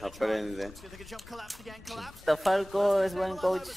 Aprende. Falco es buen coach,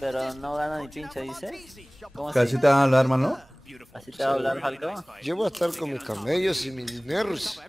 pero no gana ni pinche, dice. ¿Cómo así te van a hablar, mano. ¿Así te va a hablar Falco? Yo voy a estar con mis camellos y mis dineros.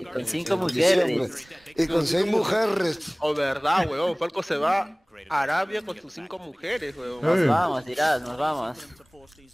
Y con cinco en mujeres. Y con seis mujeres. O verdad, weón. Falco se va Arabia con sus cinco mujeres, weón. Nos vamos, dirás, nos vamos.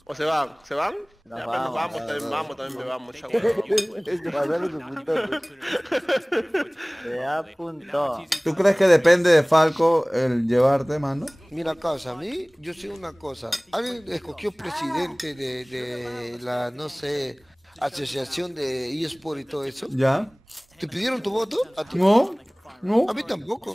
O se van, ¿se van? Nos Ya, nos vamos. vamos, también vamos, también me vamos. Se apuntó. ¿Tú crees que depende de Falco el llevarte, mano? Mira, causa, a mí, yo sé una cosa. Alguien escogió presidente de, de la, no sé, asociación de eSport y todo eso. ¿Ya? ¿Te pidieron tu voto? ¿A, ti? No, no. a mí tampoco.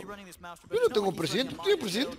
Yo no tengo presidente. ¿Tú tienes presidente?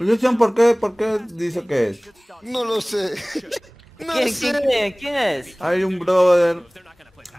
Yo sé por qué, por qué dice que es. No lo sé. no ¿Quién, sé. quién, quién, quién es? Hay un brother.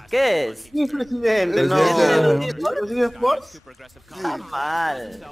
¿Qué es? ¿Quién es presidente? El No. presidente. ¿Presidente Sports? Está mal.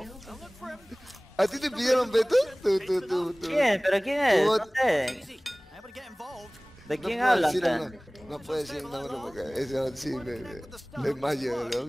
¿A ti te pidieron veto? Tú, tú, tú, tú. ¿Quién? ¿Pero quién es? No sé. ¿De No quién puedo hablan? No- puedo decir el nombre porque eso sí me, me, me.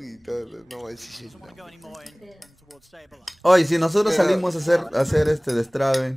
Y todo, no voy a decir el nombre. Oye, si nosotros Pero- salimos a hacer, a hacer este destrave.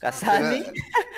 ¿Casani?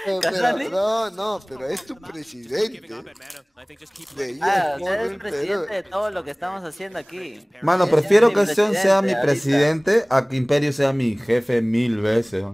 Pero- pero- ¿Casani? no, no, pero es tu presidente de Ah, eSport usted es del Perú. presidente de todo lo que estamos haciendo aquí. Mano, prefiero que Sion sea presidente mi ahorita. presidente a que Imperio sea mi jefe mil veces.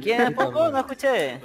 ¿Quién poco? No escuché.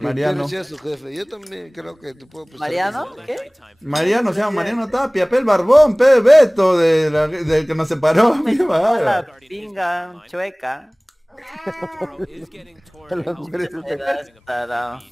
Mariano. Pero sea su jefe. Yo también creo que tú puedes prestar ¿Mariano? ¿Qué? Mariano, se llama Mariano Tapia, pe el barbón, pe Beto, de la- del que nos separó. mi La madre. pinga chueca.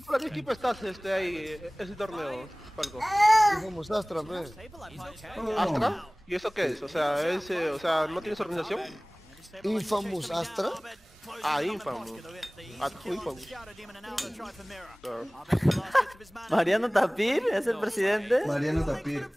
¿Para qué equipo estás este ahí, ese torneo, Falco? Somos Astra, pe. ¿Astra? ¿Y eso qué es? O sea, es, eh, o sea, ¿no tienes organización? Infamous Astra. Ah, Infamous. Ah. Mariano Tapir es el presidente. Mariano Tapir.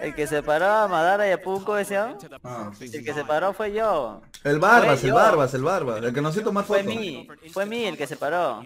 El que separó a Madara y a Punko ese. Ah. El que separó fue yo. El Barbas, Fue el yo. Barbas, el Barbas, el que nos hizo tomar Fue fotos. mí. Fue mí el que separó.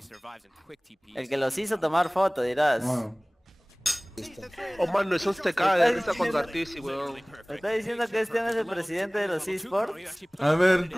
El que los hizo tomar foto, dirás. Ah. Oh, mano, eso te cae de risa con Artisi, weón. ¿Me está diciendo que este no es el presidente de los esports? A ver,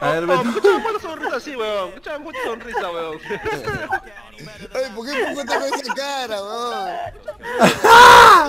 a ver, Oh, Beto. escucha mucha sonrisa así, weón. Escucha mucha sonrisa, weón. Ay, ¿por qué Punko está con esa cara, weón?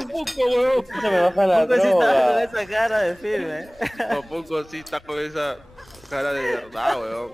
Poco, weón. Se me baja la Punko sí estaba con esa cara de firme. Oh, Poco sí está con esa cara de verdad, weón.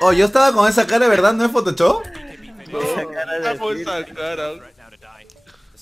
Oh, yo estaba con esa cara de verdad, ¿no es Photoshop? No,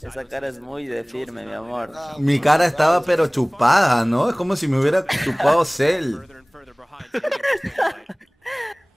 Esa cara esa es muy de firme, mi amor. Mi cara estaba pero chupada, ¿no? Es como si me hubiera chupado Cell.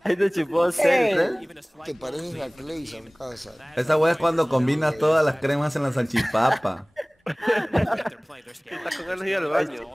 Ahí te chupó Cell. Te pareces a Clayson, casa. Esa wea es cuando combinas todas las cremas en la salchipapa.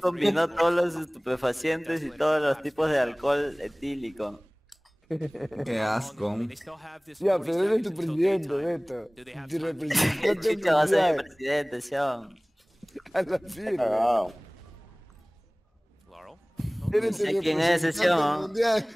Combinó todos los estupefacientes y todos los tipos de alcohol etílico. Qué asco. Ya, pero eres tu presidente, Beto. Tu representante Chicha va a ser mi presidente, Sean. A la firme. Cagao. Eres Sé el quién es ese mundial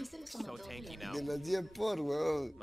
de las 10 por, weón.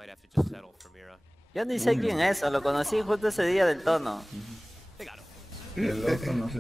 Yo ni sé quién es, lo conocí justo ese día del tono.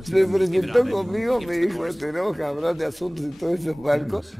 Se presentó conmigo, me dijo, tenemos que hablar de asuntos y todos esos barcos.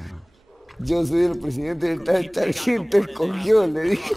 Yo soy el presidente del tal, tal gente escogió, le dije.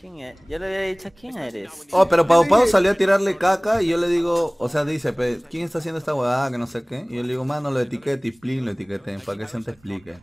¿Quién es? Yo le había dicho, ¿quién eres? Oh, pero Pau Pau salió a tirarle caca y yo le digo, o sea, dice, ¿quién está haciendo esta huevada que no sé qué? Y yo le digo, mano, lo etiquete y plin lo etiqueten para que se te explique.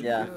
Ya.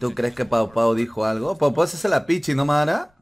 ¿Tú crees que Pau Pau dijo algo? Pau Pau se hace la pichi, ¿no, Mara?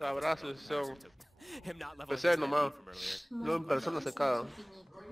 Abrazos, son. PC nomás. No en persona se caga.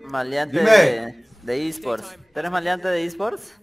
Maleante Dime. de, de esports. ¿Tú eres maleante de esports?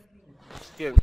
¿Quién?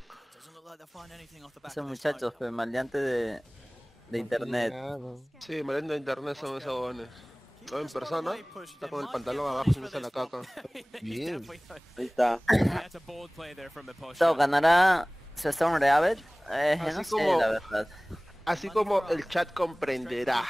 Esos muchachos, pues, maleante de, de internet. Sí, merienda de internet son esos jóvenes. No en persona, está con el pantalón abajo hacer la caca. Bien. Ahí está. So, ¿Ganará Stone Rabbit? Eh, Así no sé, como- la verdad. Así como el chat comprenderá.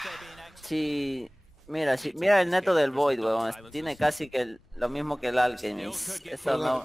Si, Mira, si- mira el neto del Void, weón. Tiene casi que el- lo mismo que el Alchemist. Eso no,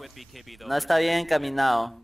no está bien encaminado.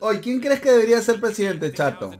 Oye, ¿quién crees que debería ser presidente, chato?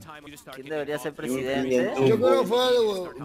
¿Quién debería ser presidente? Yo creo que fuera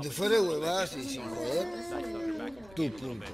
de, fuera de huevadas y sin joder. Tú, punto.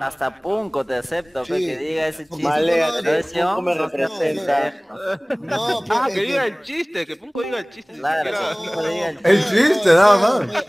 Hasta Punco te acepto, Sí. que diga ese chiste. Malea, no, me no representa. No, pero Ah, que diga el chiste, que Punco diga el chiste. Claro, que Punco diga el El chiste, nada más.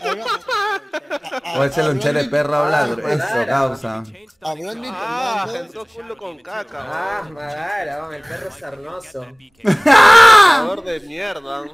O ese lonchero de perro hablar, eso causa. Hablando Ah, entró culo con caca. Ah, Madara, vamos, el perro sarnoso. Jugador de mierda.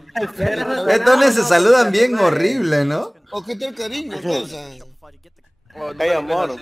Estos ne se saludan bien horrible, ¿no? ¿o qué tal cariño, cosa? Oh, no Hay me amor.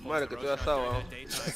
madre, que estoy asado.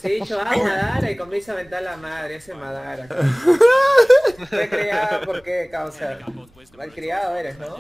Sí, yo ah, Madara y comienza a aventar la madre, ese Madara. Fue criado porque, causa. Malcriado eres, ¿no?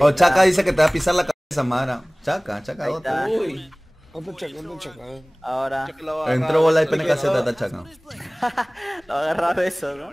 O Chaca dice que te va a pisar la cabeza, Mara. Chaca, Chaca, otra. Uy, Otro chaca, otro chaca. Ahora Entró bola y PNK Z, está Chaca. lo agarra a besos, ¿no?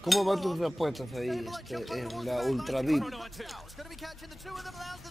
¿Cómo van tus respuestas ahí este, en la Ultra VIP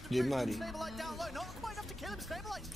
de Mari?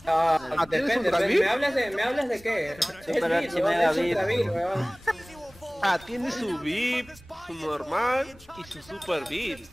ah, Ah, ¿tienes depende? ¿Me hablas de, me hablas de qué? Super Es Archi VIP, weón, Mega es Ultra VIP. VIP, weón. Ah, tiene su VIP, su normal y su super VIP.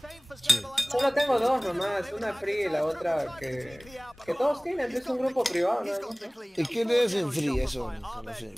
Solo tengo dos nomás, una free y la otra que, que todos tienen, es un grupo privado, ¿no? ¿Y qué le das en free eso? No sé.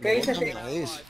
¿Qué dices? No, no, es.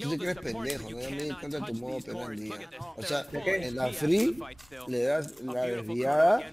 Tú te crees pendejo, no me di cuenta de tu modo operandi. O sea, en la free le das la desviada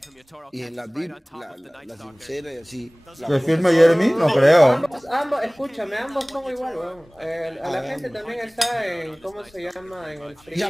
y en la VIP la, la, la sincera y así. La ¿Que firme Jeremy? No creo. Ambos, ambos, escúchame, ambos son igual, weón. Eh, a la gente también está en, ¿cómo se llama? En el frío.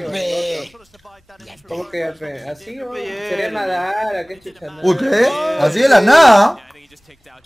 ¿Cómo que ya pe? Así, weón. Sería Madara, qué chucha. ¿Usted? Así de la nada.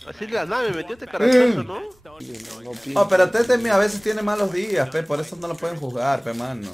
Así la nave, me metió este caracazo, ¿no? No, no Oh, pero Tete a veces tiene malos días, pe, por eso no lo pueden juzgar, pe, mano.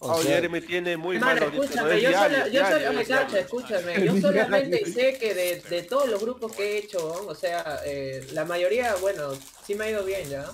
O Oh, sea, Jeremy tiene muy mal no escúchame, es yo, solo, solo, escúchame, solamente sé que de, de todos los grupos que he hecho, o sea, eh, la mayoría, bueno, sí me ha ido bien ya,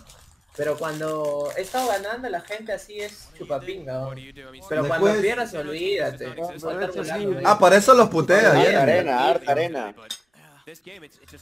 pero cuando he estado ganando la gente así es chupapinga, weón. pero cuando pierdas olvídate, estar volando, Ah, por eso los putea, Harta Jeremy. arena, harta arena.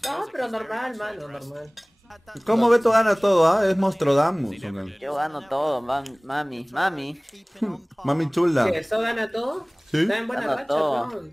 No, pero normal, mano, normal. ¿Cómo Beto gana todo, ah? Es Monstradamus. ok. Yo gano todo, mam- mami, mami. Mami chula. ¿Que eso gana todo? Sí. Está en buena Gana racha, todo.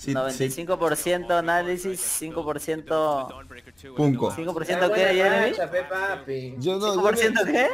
Sí, sí. 95% análisis, 5%... Punco. Está en 5% qué, Jeremy? racha, pe, papi. yo no, yo me- ¿5% qué?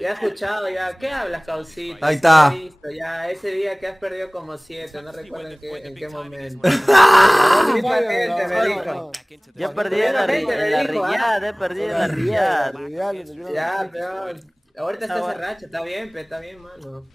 Ya he escuchado, ya. ¿Qué hablas, causita? Ahí está. Ya listo, ya, ese día que has perdido como siete, no recuerdo en qué, en qué momento. Ya perdí en la, riada, he perdido en la riada. Ya, pero ahorita está esa racha, está bien, pe, está bien, mano.